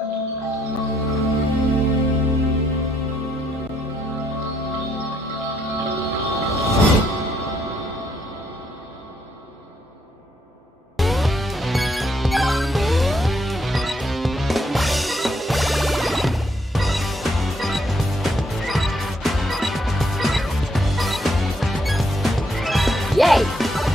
Música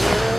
Yeah.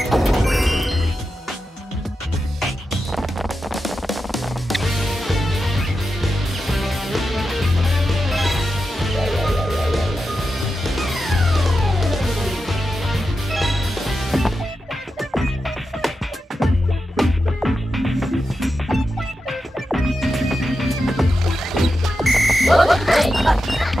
はい。